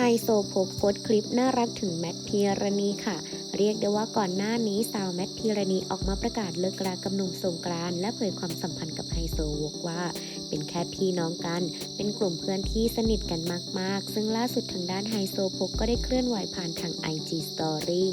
ไฮโซโพกโพสคลิปน่ารักถึงแมทพีรณีค่ะ เรียกได้ว่าก่อนหน้านี้สาวแมทพีรณีออกมาประกาศเลิกรากับหนุ่มสงกรานต์และเผยความสัมพันธ์กับไฮโซวกว่า เป็นแค่พี่น้องกัน เป็นกลุ่มเพื่อนที่สนิทกันมาก ๆ ซึ่งล่าสุดทางด้านไฮโซโพกก็ได้เคลื่อนไหวผ่านทาง IG Story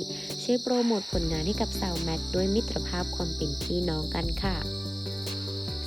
ช่วยโปรโมทผลงานให้กับสาวแมทด้วยมิตรภาพความเป็นพี่น้องกันค่ะ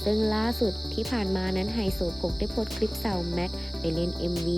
ซึ่งล่าสุดที่ผ่านมานั้นไฮโซโพกได้โพสต์คลิปสาวแมทไปเล่น MV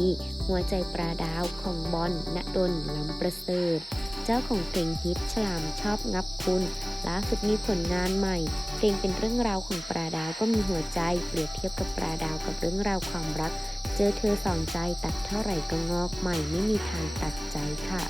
หัวใจปลาดาวของบอลณดลลำประเสริฐ เจ้าของเพลงฮิตฉลามชอบงับคุณ ล่าสุดมีผลงานใหม่ เพลงเป็นเรื่องราวของปลาดาวก็มีหัวใจเปรียบเทียบกับปลาดาวกับเรื่องราวความรัก เจอเธอสองใจตัดเท่าไหร่ก็งอกใหม่ไม่มีทางตัดใจค่ะ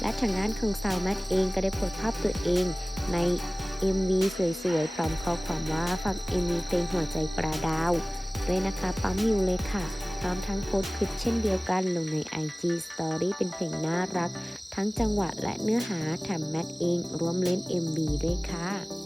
และทางด้านของสาวแมทเองก็ได้โพสต์ภาพตัวเองใน MV สวยๆพร้อมข้อความว่าฝาก MV เพลงหัวใจปลาดาว ด้วยนะคะปั๊มมิวเลยค่ะ พร้อมทั้งโพสต์คลิปเช่นเดียวกันลงใน IG Story เป็นเพลงน่ารัก ทั้งจังหวะและเนื้อหาแถมแมทเองร่วมเล่น MV ด้วยค่ะ